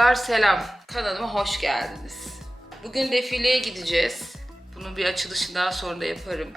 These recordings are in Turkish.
Kızlar selam. Kanalıma hoş geldiniz. Bugün defileye gideceğiz. Bunun bir açılışını daha sonra da yaparım.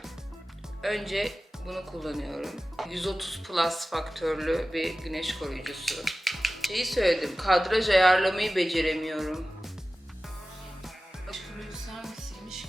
Önce bunu kullanıyorum. 130 plus faktörlü bir güneş koruyucusu. Şeyi söyledim, kadraj ayarlamayı beceremiyorum. Güneş koruyucusu hangisiymiş?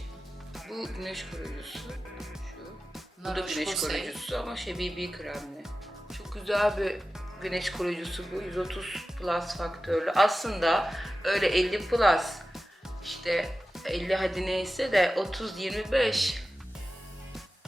Bu güneş koruyucusu. Şu. Bu da güneş koruyucusu ama şey BB kremli. Çok güzel bir güneş koruyucusu bu. 130 plus faktörlü. Aslında öyle 50 plus işte 50 hadi neyse de 30-25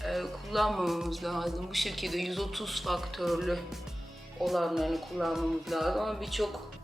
e, kullanmamamız lazım. Bu şekilde 130 faktörlü olanlarını kullanmamız lazım ama birçok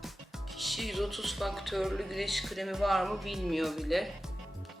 kişi 130 faktörlü güneş kremi var mı bilmiyor bile.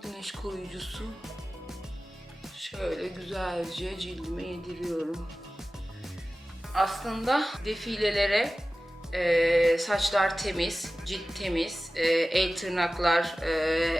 Güneş koruyucusu şöyle güzelce cildime yediriyorum. Aslında defilelere e, saçlar temiz, cilt temiz, e, el tırnaklar e,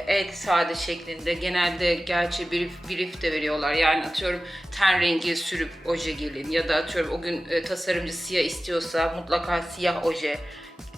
el sade şeklinde. Genelde gerçi brief, brief de veriyorlar. Yani atıyorum ten rengi sürüp oje gelin ya da atıyorum o gün e, tasarımcı siyah istiyorsa mutlaka siyah oje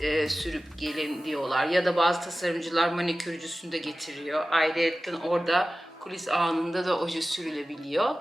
e, sürüp gelin diyorlar. Ya da bazı tasarımcılar manikürcüsünü de getiriyor. Ayrıca orada kulis anında da oje sürülebiliyor.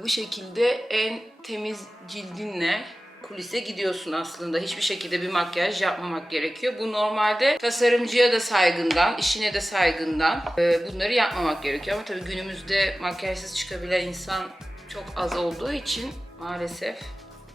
Bu şekilde en temiz cildinle kulise gidiyorsun aslında. Hiçbir şekilde bir makyaj yapmamak gerekiyor. Bu normalde tasarımcıya da saygından, işine de saygından e, bunları yapmamak gerekiyor. Ama tabii günümüzde makyajsız çıkabilen insan çok az olduğu için maalesef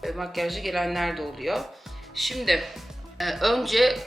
e, makyajlı gelenler de oluyor. Şimdi e, önce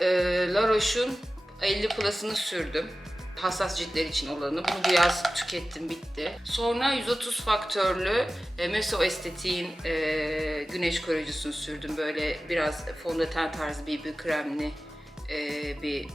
La Roche'un 50 Plus'ını sürdüm hassas ciltler için olanı. Bunu bu yaz tükettim bitti. Sonra 130 faktörlü e, Meso Estetik'in e, güneş koruyucusunu sürdüm. Böyle biraz fondöten tarzı bir, bir kremli e, bir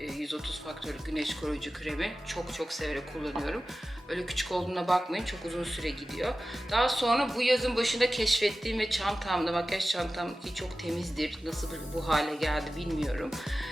130 faktörlü güneş koruyucu kremi. Çok çok severek kullanıyorum. Öyle küçük olduğuna bakmayın çok uzun süre gidiyor. Daha sonra bu yazın başında keşfettiğim ve çantamda, makyaj çantam ki çok temizdir. Nasıl bu hale geldi bilmiyorum.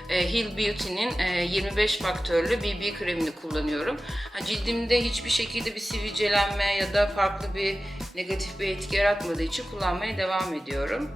E, Hill Beauty'nin e, 25 faktörlü BB kremini kullanıyorum. Ha, cildimde hiçbir şekilde bir sivilcelenme ya da farklı bir negatif bir etki yaratmadığı için kullanmaya devam ediyorum.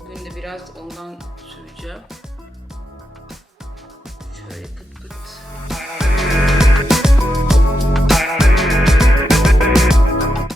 Bugün de biraz ondan süreceğim. Şöyle pıt pıt.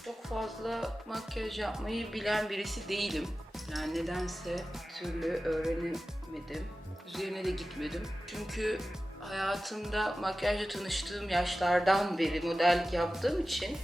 Çok fazla makyaj yapmayı bilen birisi değilim. Yani nedense türlü öğrenemedim. Üzerine de gitmedim. Çünkü hayatımda makyajla tanıştığım yaşlardan beri modellik yaptığım için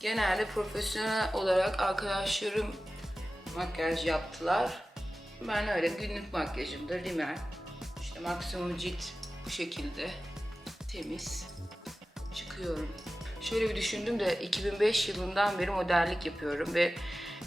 genelde profesyonel olarak arkadaşlarım makyaj yaptılar. Ben öyle günlük makyajımda rimel, maksimum cilt bu şekilde temiz çıkıyorum. Şöyle bir düşündüm de 2005 yılından beri modellik yapıyorum ve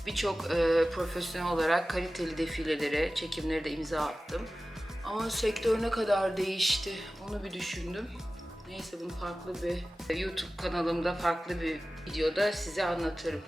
birçok e, profesyonel olarak kaliteli defilelere, çekimlere de imza attım. Ama sektör ne kadar değişti onu bir düşündüm. Neyse bunu farklı bir YouTube kanalımda farklı bir videoda size anlatırım.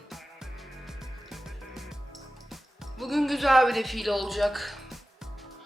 Bugün güzel bir defile olacak.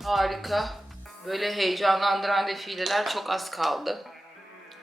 Harika. Böyle heyecanlandıran defileler çok az kaldı.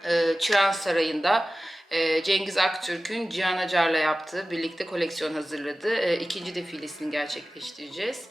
Ee, Çırağan Sarayı'nda e, Cengiz Aktürk'ün Cihan Acar'la yaptığı, birlikte koleksiyon hazırladığı e, ikinci defilesini gerçekleştireceğiz.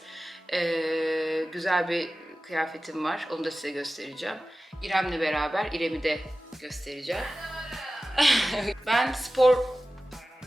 Ee, güzel bir kıyafetim var, onu da size göstereceğim. İrem'le beraber İrem'i de göstereceğim. ben spor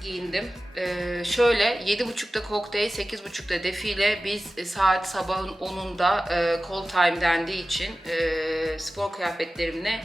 giyindim. Ee, şöyle 7.30'da kokteyl, 8.30'da defile. Biz e, saat sabahın 10'unda e, call time dendiği için e, spor kıyafetlerimle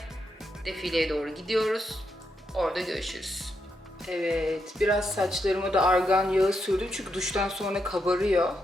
defileye doğru gidiyoruz. Orada görüşürüz. Evet, biraz saçlarıma da argan yağı sürdüm çünkü duştan sonra kabarıyor.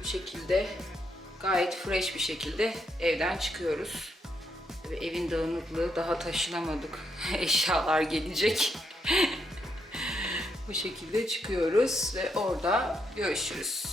Bu şekilde gayet fresh bir şekilde evden çıkıyoruz. Tabii evin dağınıklığı daha taşınamadık. Eşyalar gelecek. Bu şekilde çıkıyoruz ve orada görüşürüz.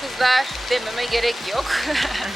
Kızlar dememe gerek yok.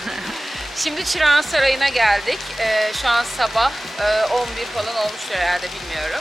Şimdi Çırağan Sarayı'na geldik. Ee, şu an sabah e, 11 falan olmuş herhalde bilmiyorum.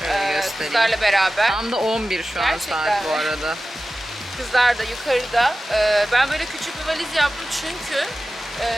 Şöyle Ee, göstereyim. Kızlarla beraber. Tam da 11 şu an Gerçekten saat bu mi? arada. Kızlar da yukarıda. Ee, ben böyle küçük bir valiz yaptım çünkü e,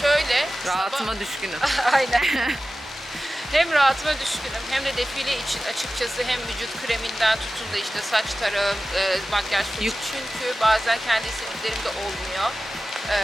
şöyle sabah- Rahatıma düşkünüm. Aynen. Hem rahatıma düşkünüm hem de defile için açıkçası hem vücut kreminden tutun da işte saç tarağım, e, makyaj fırçam. Çünkü bazen kendi istediklerim de olmuyor. E,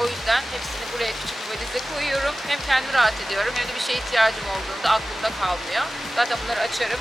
o yüzden hepsini buraya küçük bir valize koyuyorum. Hem kendimi rahat ediyorum hem de bir şeye ihtiyacım olduğunda aklımda kalmıyor. Zaten bunları açarım,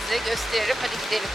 size gösteririm. Hadi gidelim.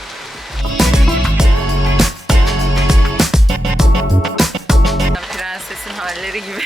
Halleri gibi.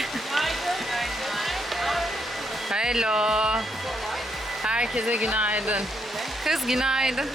Hello. Herkese günaydın. Kız günaydın.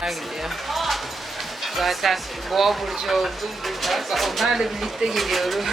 Günaydın. Zaten boğa burcu oldum burada. Onlarla birlikte geliyorum.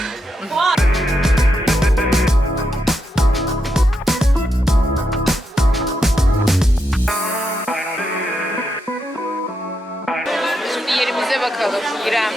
Şimdi yerimize bakalım. İrem.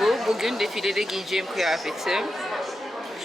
Bu bugün defilede giyeceğim kıyafetim.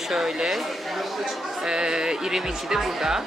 Şöyle. Ee, İrem'inki de burada.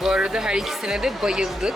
Bu arada her ikisine de bayıldık.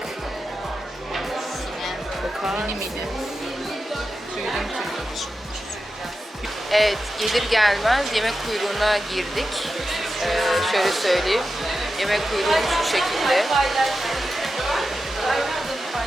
Bakar mini mini. Evet, gelir gelmez yemek kuyruğuna girdik. Ee, şöyle söyleyeyim. Yemek kuyruğu şu şekilde.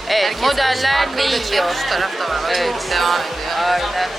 Evet, modeller ne yiyor? Şu tarafta var. Evet. Devam ediyor. Aynen.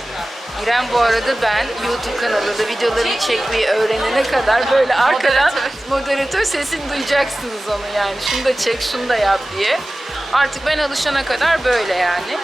İrem bu arada ben YouTube kanalında videolarını çekmeyi öğrenene kadar böyle arkadan moderatör sesini duyacaksınız onu yani. Şunu da çek, şunu da yap diye. Artık ben alışana kadar böyle yani.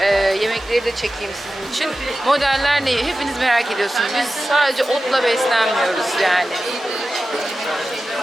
Ee, yemekleri de çekeyim sizin için. Modeller ne? Hepiniz merak ediyorsunuz. Biz sadece otla beslenmiyoruz yani.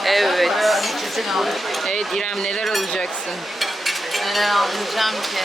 Evet. Evet İrem neler alacaksın? Neler almayacağım ki?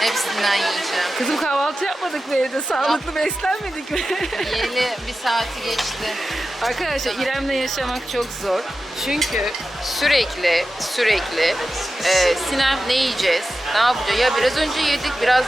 Hepsinden yiyeceğim. Kızım kahvaltı yapmadık mı evde? Sağlıklı beslenmedik mi? Yeni bir saati geçti. Arkadaşlar İrem'le yaşamak çok zor. Çünkü sürekli sürekli e, Sinem ne yiyeceğiz, ne yapacağız? Ya biraz önce yedik, biraz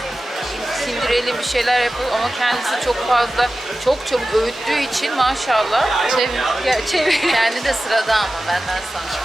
sindirelim bir şeyler yapalım ama kendisi çok fazla, çok çabuk öğüttüğü için maşallah. Çevir, ya çevir. Kendi de sırada ama benden sonra.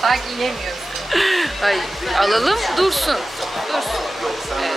Sanki yemiyorsun. Ay, alalım dursun. Dursun. Evet.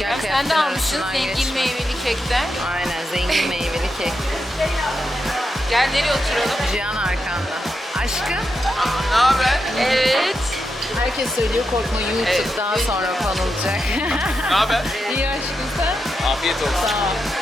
İrem sen de almışsın arasından zengin geçme. meyveli kekten. Aynen zengin meyveli kek. Gel nereye oturalım? Cihan arkanda. Aşkım. Ne haber? Evet. Herkes söylüyor korkma YouTube Evet. daha sonra konulacak. Ne haber? İyi aşkım sen? Afiyet olsun. Sağ ol.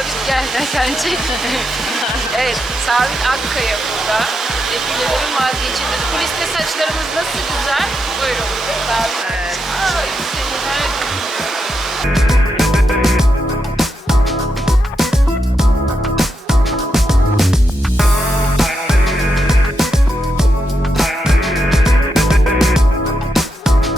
Sabit gel sen çek. evet Sabit Akkaya burada. Defilelerin vazgeçilmezi. Kuliste saçlarımız nasıl güzel? Buyurun. Sabit. Evet. Aa,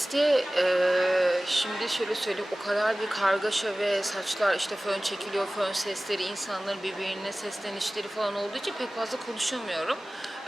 Kuliste eee, şimdi şöyle söyleyeyim o kadar bir kargaşa ve saçlar işte fön çekiliyor, fön sesleri, insanların birbirine seslenişleri falan olduğu için pek fazla konuşamıyorum.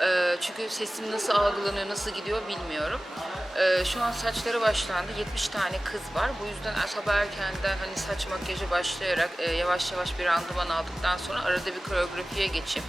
Eee, çünkü sesim nasıl algılanıyor, nasıl gidiyor bilmiyorum. Eee, şu an saçları başlandı. 70 tane kız var. Bu yüzden sabah erkenden hani saç makyajı başlayarak eee, yavaş yavaş bir randıman aldıktan sonra arada bir koreografiye geçip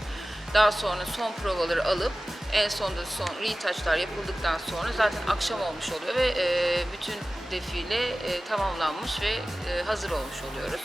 daha sonra son provaları alıp en sonda son retouchlar yapıldıktan sonra zaten akşam olmuş oluyor ve e, bütün defile e, tamamlanmış ve e, hazır olmuş oluyoruz.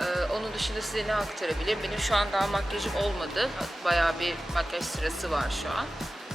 E, onun dışında size ne aktarabilirim? Benim şu an daha makyajım olmadı. Bayağı bir makyaj sırası var şu an.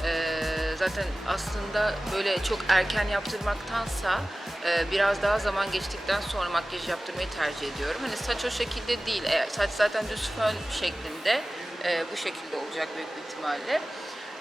Ee, zaten aslında böyle çok erken yaptırmaktansa e, biraz daha zaman geçtikten sonra makyaj yaptırmayı tercih ediyorum. Hani saç o şekilde değil. Eğer saç zaten düz fön şeklinde e, bu şekilde olacak büyük bir ihtimalle.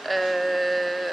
Ee,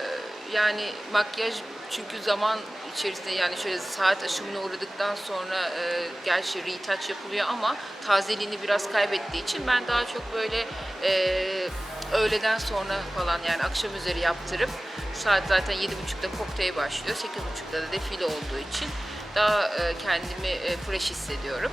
yani makyaj çünkü zaman içerisinde yani şöyle saat aşımına uğradıktan sonra e, gerçi retouch yapılıyor ama tazeliğini biraz kaybettiği için ben daha çok böyle e, öğleden sonra falan yani akşam üzeri yaptırıp saat zaten 7.30'da kokteyl başlıyor. 8.30'da da defile olduğu için daha e, kendimi e, fresh hissediyorum.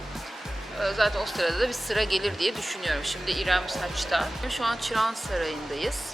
E, Zaten o sırada da bir sıra gelir diye düşünüyorum. Şimdi İrem Saç'ta. Şu an Çırağan Sarayı'ndayız.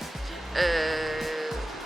Ee,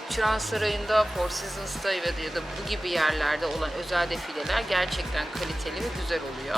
Çırağan Sarayı'nda, Four Seasons'ta ya da, bu gibi yerlerde olan özel defileler gerçekten kaliteli ve güzel oluyor.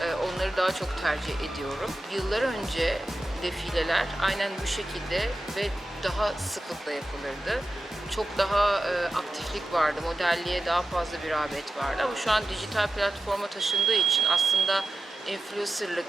Ee, onları daha çok tercih ediyorum. Yıllar önce defileler aynen bu şekilde ve daha sıklıkla yapılırdı. Çok daha e, aktiflik vardı, modelliğe daha fazla bir rağbet vardı. Ama şu an dijital platforma taşındığı için aslında influencerlık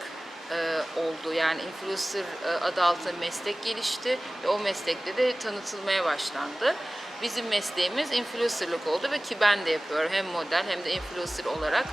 e, oldu. Yani influencer e, adı altında meslek gelişti ve o meslekte de tanıtılmaya başlandı. Bizim mesleğimiz influencerlık oldu ve ki ben de yapıyorum. Hem model hem de influencer olarak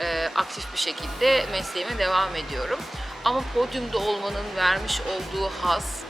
e, aktif bir şekilde mesleğime devam ediyorum. Ama podyumda olmanın vermiş olduğu haz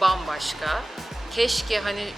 bambaşka. Keşke hani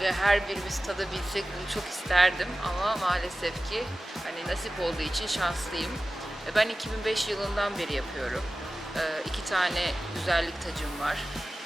ve her birimiz tadabilsek bunu çok isterdim ama maalesef ki hani nasip olduğu için şanslıyım. E, Ben 2005 yılından beri yapıyorum. E, iki tane güzellik tacım var.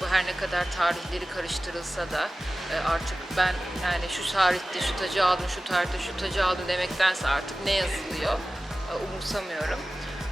Bu her ne kadar tarihleri karıştırılsa da e, artık ben yani şu tarihte şu tacı aldım, şu tarihte şu tacı aldım demektense artık ne yazılıyor e, umursamıyorum.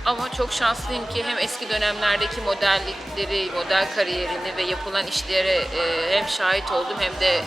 Ama çok şanslıyım ki hem eski dönemlerdeki modellikleri, model kariyerini ve yapılan işlere e, hem şahit oldum hem de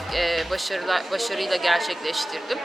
başarıyla gerçekleştirdim.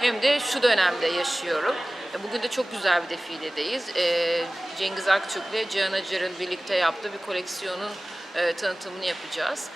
Hem de şu dönemde yaşıyorum. E, Bugün de çok güzel bir defiledeyiz. E, Cengiz Akçuk ve Cihan Acar'ın birlikte yaptığı bir koleksiyonun e, tanıtımını yapacağız.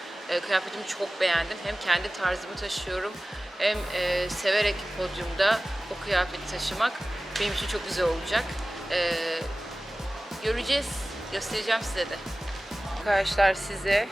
Kıyafetimi çok beğendim. Hem kendi tarzımı taşıyorum hem severek podyumda o kıyafeti taşımak benim için çok güzel olacak. Göreceğiz. Göstereceğim size de. Arkadaşlar size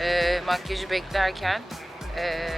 e, makyajı beklerken e,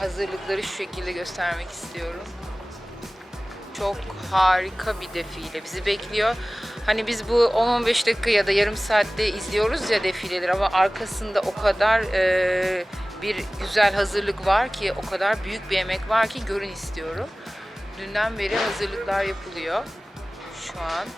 hazırlıkları şu şekilde göstermek istiyorum. Çok harika bir defile bizi bekliyor. Hani biz bu 10-15 dakika ya da yarım saatte izliyoruz ya defileleri ama arkasında o kadar e, bir güzel hazırlık var ki, o kadar büyük bir emek var ki görün istiyorum. Dünden beri hazırlıklar yapılıyor. Şu an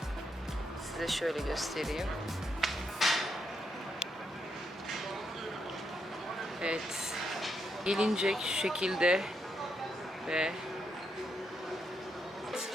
size şöyle göstereyim. Evet. Gelinecek şu şekilde ve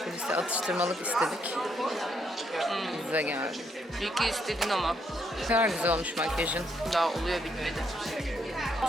Size atıştırmalık istedik. Bize geldi. iyi ki istedin ama Ne kadar güzel olmuş makyajın. daha oluyor bitmedi.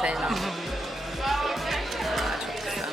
Senin. Aa, çok güzel.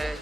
Evet.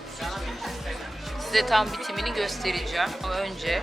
Size tam bitimini göstereceğim ama önce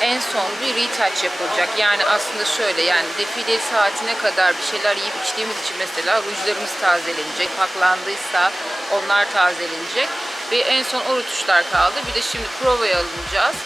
En son bir retouch yapılacak. Yani aslında şöyle yani defile saatine kadar bir şeyler yiyip içtiğimiz için mesela rujlarımız tazelenecek. Paklandıysa onlar tazelenecek. Ve en son o rutuşlar kaldı. Bir de şimdi provaya alınacağız.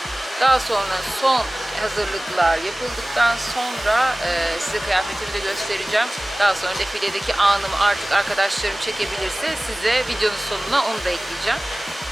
Daha sonra son hazırlıklar yapıldıktan sonra e, size kıyafetimi de göstereceğim. Daha sonra defiledeki anımı artık arkadaşlarım çekebilirse size videonun sonuna onu da ekleyeceğim.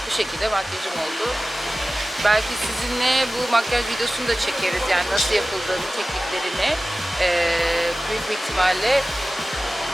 Bu şekilde makyajım oldu. Belki sizinle bu makyaj videosunu da çekeriz yani nasıl yapıldığını, tekniklerini. Ee, büyük bir ihtimalle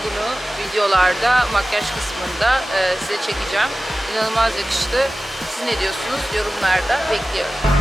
bunu videolarda, makyaj kısmında e, size çekeceğim. İnanılmaz yakıştı. Siz ne diyorsunuz? Yorumlarda bekliyorum.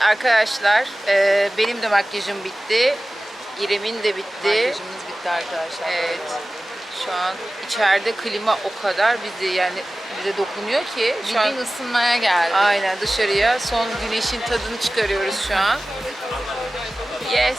Arkadaşlar, e, benim de makyajım bitti. İrem'in de bitti. Makyajımız bitti arkadaşlar. Evet. Şu an içeride klima o kadar bizi yani bize dokunuyor ki şu an Bildiğin ısınmaya geldi. aynen dışarıya son güneşin tadını çıkarıyoruz şu an. Yes.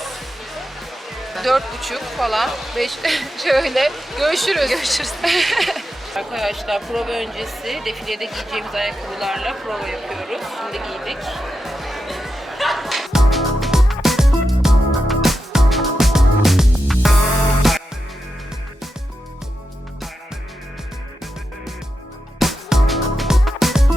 Dört buçuk falan. Beş şöyle. Görüşürüz. Görüşürüz. Arkadaşlar prova öncesi defilede giyeceğimiz ayakkabılarla prova yapıyoruz. Şimdi giydik.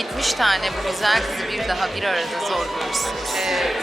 70 tane bu güzel kızı bir daha bir arada zor bulursunuz. Evet.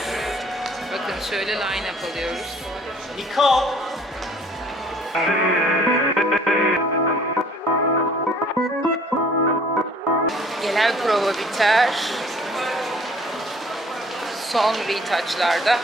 Bakın şöyle line up alıyoruz. Nicole. Genel prova biter. Son retouchlarda.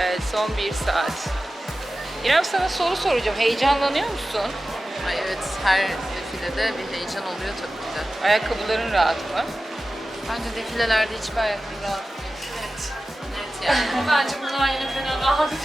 Evet, son bir saat. İrem sana soru soracağım. Heyecanlanıyor musun? Ay evet her defilede bir heyecan oluyor tabii ki de. Ayakkabıların rahat mı? Bence defilelerde hiçbir ayakkabı rahat değil. Evet. Net yani. Bence bunlar yine fena rahat.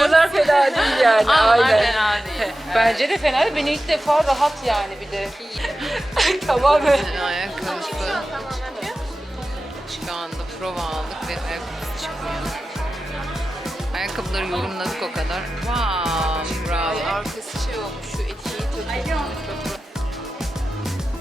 Bunlar fena değil yani. Bunlar fena değil. Bence de fena değil. Ben ilk defa rahat yani bir de. tamam mı? Ayakkabı Şu anda prova aldık ve ayakkabısı çıkmıyor. Ayakkabıları yorumladık o kadar. Wow, bravo. Arkası şey olmuş. Şu etiği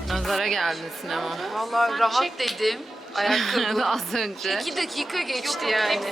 Nazara geldin sinema. Vallahi rahat dedim. Ayakkabı. Az önce. 2 dakika geçti yani. Aynı.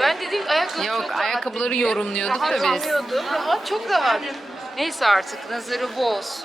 Ben dedim ayakkabı Yok çok rahat ayakkabıları dedim. yorumluyorduk Rahat da biz. Rahat, çok rahat. Neyse artık nazarı boz.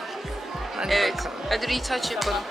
Hadi Evet, bakalım. hadi retouch yapalım.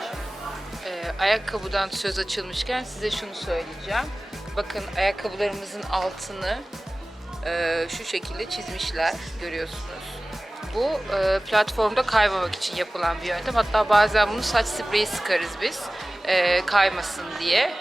Ee, ayakkabıdan söz açılmışken size şunu söyleyeceğim. Bakın ayakkabılarımızın altını e, şu şekilde çizmişler, görüyorsunuz. Bu e, platformda kaymamak için yapılan bir yöntem. Hatta bazen bunu saç spreyi sıkarız biz, e, kaymasın diye.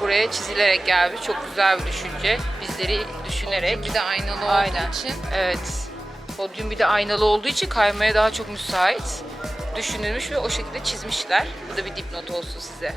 Buraya çizilerek gelmiş. Çok güzel bir düşünce. Bizleri düşünerek. Bir de aynalı Aynen. olduğu için. Evet. Podyum bir de aynalı olduğu için kaymaya daha çok müsait. Düşünülmüş ve o şekilde çizmişler. Bu da bir dipnot olsun size.